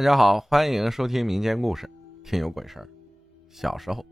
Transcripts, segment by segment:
大家好，欢迎收听民间故事《听有鬼事儿》。小时候，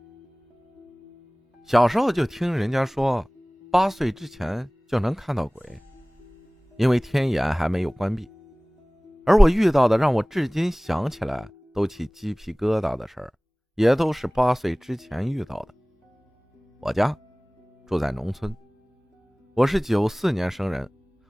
小时候就听人家说，八岁之前就能看到鬼，因为天眼还没有关闭。而我遇到的让我至今想起来都起鸡皮疙瘩的事儿，也都是八岁之前遇到的。我家住在农村，我是九四年生人，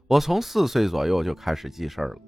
我从四岁左右就开始记事儿了。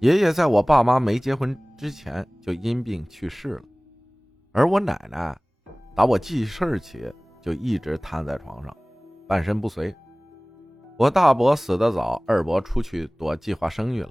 爷爷在我爸妈没结婚之前就因病去世了，而我奶奶打我记事起就一直瘫在床上，半身不遂。我大伯死得早，二伯出去躲计划生育了。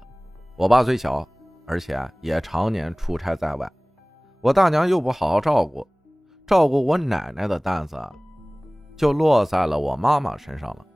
我爸最小，而且也常年出差在外。我大娘又不好好照顾，照顾我奶奶的担子就落在了我妈妈身上了。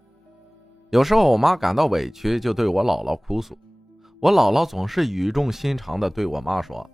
有时候我妈感到委屈，就对我姥姥哭诉。我姥姥总是语重心长地对我妈说：“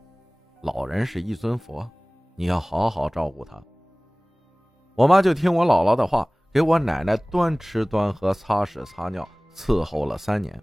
老人是一尊佛，你要好好照顾他。”我妈就听我姥姥的话，给我奶奶端吃端喝、擦屎擦尿，伺候了三年。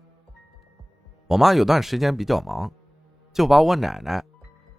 我妈有段时间比较忙，就把我奶奶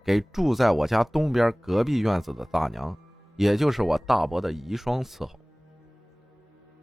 给住在我家东边隔壁院子的大娘，也就是我大伯的遗孀伺候。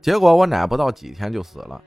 结果我奶不到几天就死了。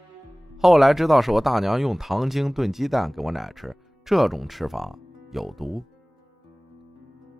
后来知道是我大娘用糖精炖鸡蛋给我奶吃，这种吃法有毒。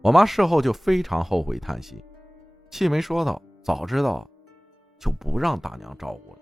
我妈事后就非常后悔叹息，气没说道：“早知道，就不让大娘照顾了。”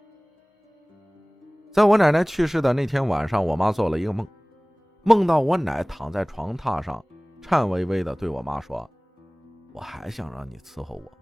在我奶奶去世的那天晚上，我妈做了一个梦，梦到我奶躺在床榻上，颤巍巍的对我妈说：“我还想让你伺候我。”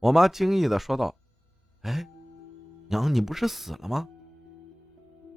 我妈惊异的说道：“哎，娘，你不是死了吗？”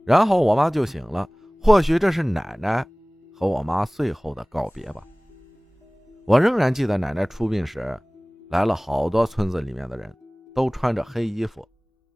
然后我妈就醒了，或许这是奶奶和我妈最后的告别吧。我仍然记得奶奶出殡时，来了好多村子里面的人，都穿着黑衣服，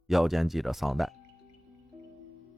腰间系着丧带。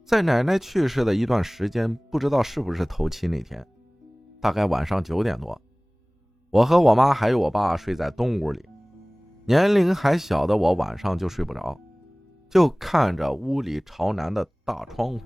在奶奶去世的一段时间，不知道是不是头七那天，大概晚上九点多，我和我妈还有我爸睡在东屋里，年龄还小的我晚上就睡不着。就看着屋里朝南的大窗户，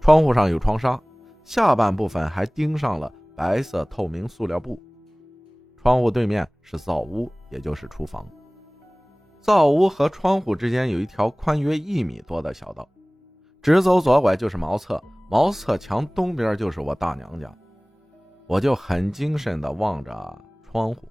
窗户上有窗纱，下半部分还钉上了白色透明塑料布。窗户对面是灶屋，也就是厨房。灶屋和窗户之间有一条宽约一米多的小道，直走左拐就是茅厕，茅厕墙东边就是我大娘家。我就很精神地望着窗户，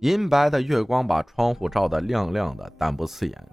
银白的月光把窗户照得亮亮的，但不刺眼。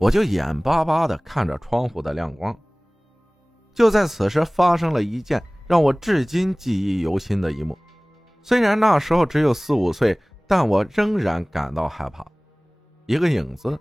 我就眼巴巴地看着窗户的亮光。就在此时，发生了一件让我至今记忆犹新的一幕。虽然那时候只有四五岁，但我仍然感到害怕。一个影子，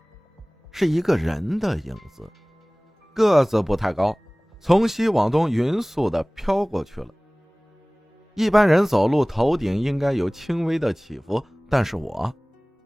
是一个人的影子，个子不太高，从西往东匀速地飘过去了。一般人走路头顶应该有轻微的起伏，但是我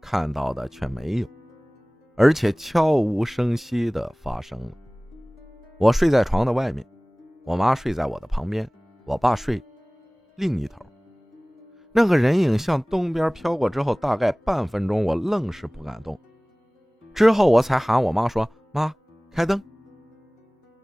看到的却没有。而且悄无声息的发生了。我睡在床的外面，我妈睡在我的旁边，我爸睡另一头。那个人影向东边飘过之后，大概半分钟，我愣是不敢动。之后我才喊我妈说：“妈，开灯。”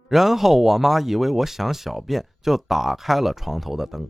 然后我妈以为我想小便，就打开了床头的灯。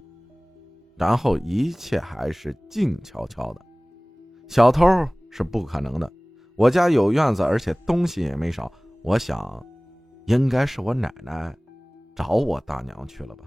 然后一切还是静悄悄的，小偷是不可能的。我家有院子，而且东西也没少。我想，应该是我奶奶找我大娘去了吧。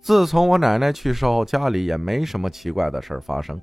自从我奶奶去世后，家里也没什么奇怪的事发生，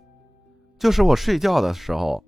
就是我睡觉的时候，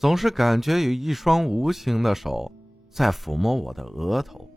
总是感觉有一双无形的手在抚摸我的额头，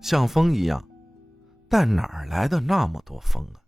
像风一样。但哪儿来的那么多风啊？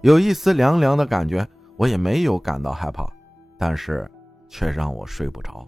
有一丝凉凉的感觉。我也没有感到害怕，但是却让我睡不着，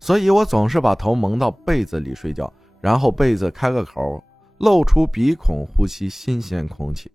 所以我总是把头蒙到被子里睡觉，然后被子开个口，露出鼻孔呼吸新鲜空气。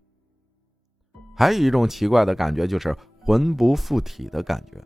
还有一种奇怪的感觉，就是魂不附体的感觉。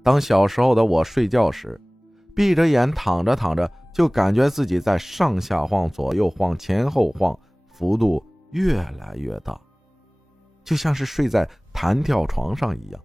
当小时候的我睡觉时，闭着眼躺着躺着，就感觉自己在上下晃、左右晃、前后晃，幅度越来越大。就像是睡在弹跳床上一样，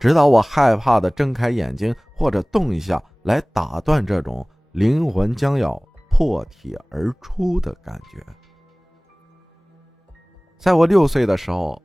直到我害怕的睁开眼睛或者动一下来打断这种灵魂将要破体而出的感觉。在我六岁的时候，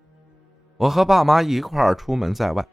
我和爸妈一块儿出门在外，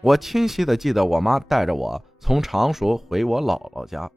我清晰的记得我妈带着我从常熟回我姥姥家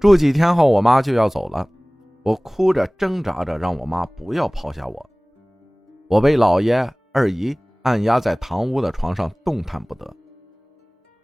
住几天后，我妈就要走了，我哭着挣扎着让我妈不要抛下我，我被姥爷二姨按压在堂屋的床上动弹不得。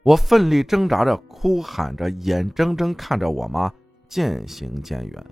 我奋力挣扎着，哭喊着，眼睁睁看着我妈渐行渐远。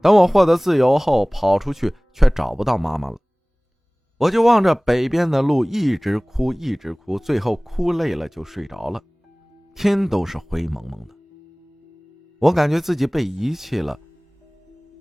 等我获得自由后，跑出去却找不到妈妈了。我就望着北边的路，一直哭，一直哭，最后哭累了就睡着了。天都是灰蒙蒙的，我感觉自己被遗弃了。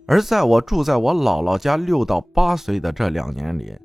而在我住在我姥姥家六到八岁的这两年里，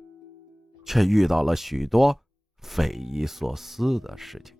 却遇到了许多。匪夷所思的事情。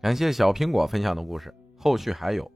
感谢小苹果分享的故事，后续还有，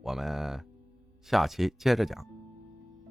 我们下期接着讲。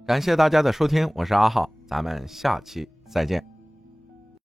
感谢大家的收听，我是阿浩，咱们下期再见。